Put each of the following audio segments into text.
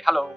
哎，Hello，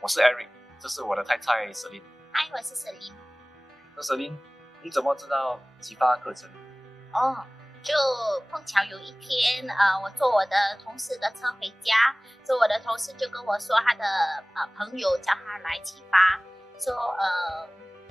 我是 Eric，这是我的太太 Selin。嗨，我是 Selin。那 Selin，你怎么知道启发课程？哦，就碰巧有一天，呃，我坐我的同事的车回家，所以我的同事就跟我说，他的呃朋友叫他来启发，说呃，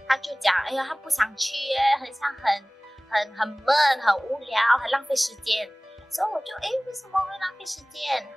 他就讲，哎呀，他不想去耶，很像很很很闷，很无聊，很浪费时间。所以我就，哎，为什么会浪费时间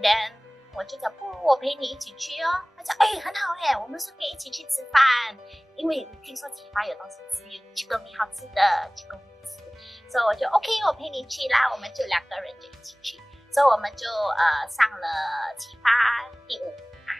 ？Then 我就讲，不如我陪你一起去哦。他讲，哎，很好哎，我们顺便一起去吃饭，因为听说启发有东西吃，去公米好吃的，去公米吃。所以我就 OK，我陪你去啦，我们就两个人就一起去。所以我们就呃上了启发第五啊。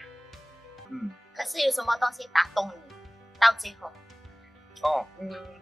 嗯。可是有什么东西打动你？到最后？哦，嗯，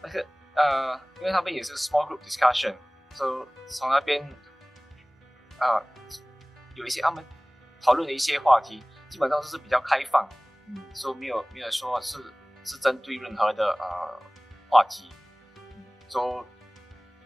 那个呃，因为他们也是 small group discussion。就从那边啊，有一些他们讨论的一些话题，基本上都是比较开放，嗯，说没有没有说是是针对任何的呃话题，说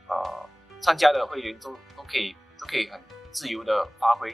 呃参加的会员都都可以都可以很自由的发挥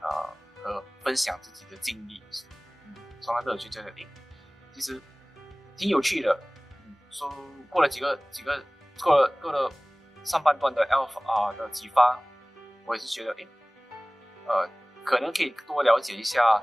啊和分享自己的经历，嗯，从那个就觉得诶，其实挺有趣的，嗯，说过了几个几个过了过了。上半段的 Alpha 啊的启发，我也是觉得，哎，呃，可能可以多了解一下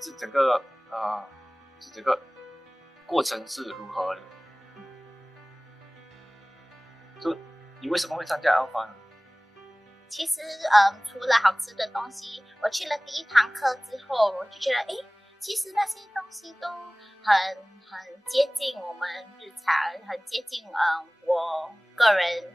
这整个啊，这整个过程是如何的。就你为什么会参加 Alpha 呢？其实，嗯，除了好吃的东西，我去了第一堂课之后，我就觉得，哎，其实那些东西都很很接近我们日常，很接近，嗯，我个人。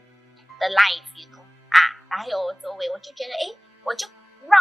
的 life 啊，然后有周围，我就觉得，哎，我就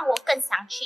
我更想去，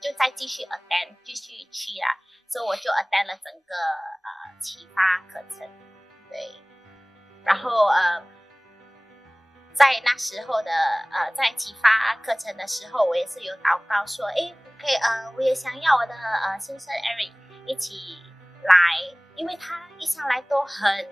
就再继续 attend，继续去啦，所以我就 attend 了整个呃启发课程，对，然后呃，在那时候的呃在启发课程的时候，我也是有祷告说，哎，可以呃，我也想要我的呃先生 Eric 一起来，因为他一向来都很。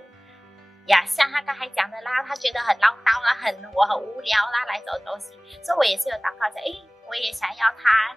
呀，像他刚才讲的啦，他觉得很唠叨啦，很我很无聊啦，来找东西，所以我也是有祷告着，哎，我也想要他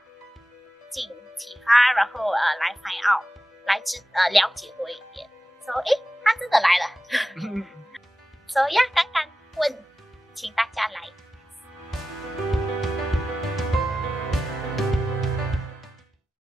进其他，然后呃来 find out，来知呃了解多一点，说哎，他真的来了，说呀，